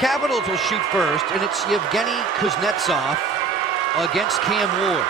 Capitals will shoot first, and it's Yevgeny Kuznetsov against Cam Ward.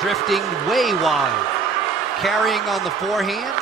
Drifting way wide. Carrying on the forehand.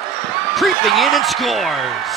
Creeping in and scores.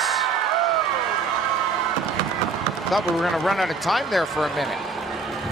Thought we were going to run out of time there for a minute.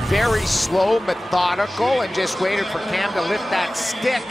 Very slow, methodical, and just waited for Cam to lift that stick,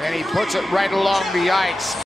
and he puts it right along the ice.